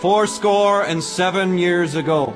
Fourscore and seven years ago,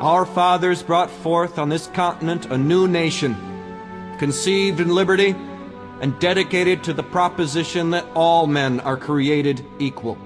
our fathers brought forth on this continent a new nation, conceived in liberty and dedicated to the proposition that all men are created equal.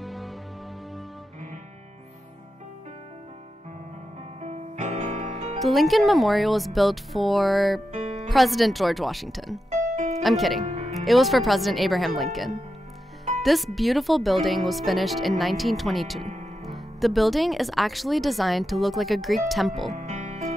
The Lincoln Memorial was built for President George Washington. I'm kidding. It was for President Abraham Lincoln. This beautiful building was finished in 1922. The building is actually designed to look like a Greek temple.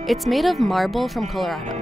It's made of marble from Colorado.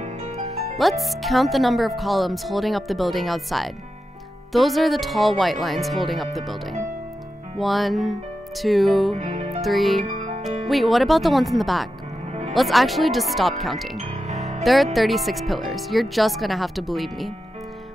Let's count the number of columns holding up the building outside. Those are the tall white lines holding up the building. One, two, three. Wait, what about the ones in the back? Let's actually just stop counting. There are 36 pillars. You're just gonna have to believe me.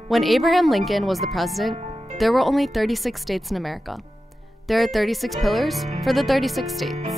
When Abraham Lincoln was the president, there were only 36 states in America. There are 36 pillars for the 36 states.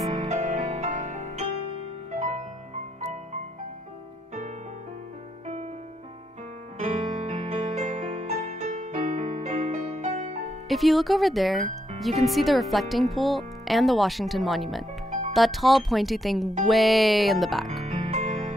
If you look over there, you can see the reflecting pool and the Washington Monument, that tall pointy thing way in the back.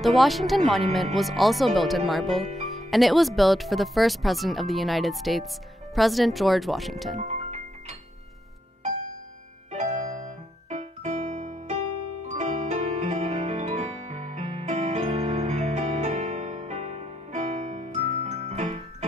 The Washington Monument was also built in marble, and it was built for the first president of the United States, President George Washington.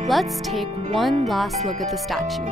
Let's take one last look at the statue.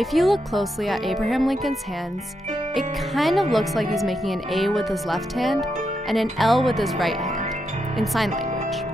If you look closely at Abraham Lincoln's hands, it kind of looks like he's making an A with his left hand and an L with his right hand, in sign language.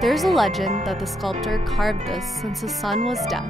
There's a legend that the sculptor carved this since his son was deaf,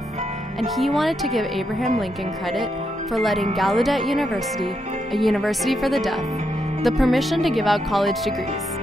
and he wanted to give Abraham Lincoln credit for letting Gallaudet University, a university for the deaf, the permission to give out college degrees.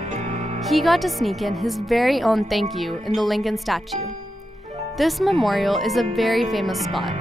He got to sneak in his very own thank you in the Lincoln statue. This memorial is a very famous spot.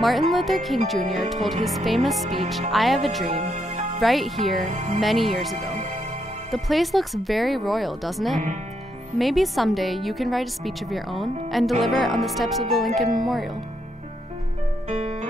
Martin Luther King Jr. told his famous speech, I Have a Dream, right here many years ago. The place looks very royal, doesn't it? Maybe someday you can write a speech of your own and deliver it on the steps of the Lincoln Memorial thank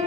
you